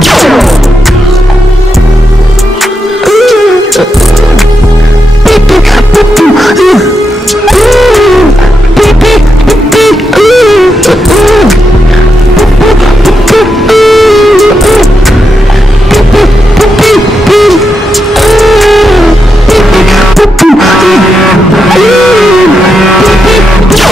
Boop.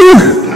Hurry,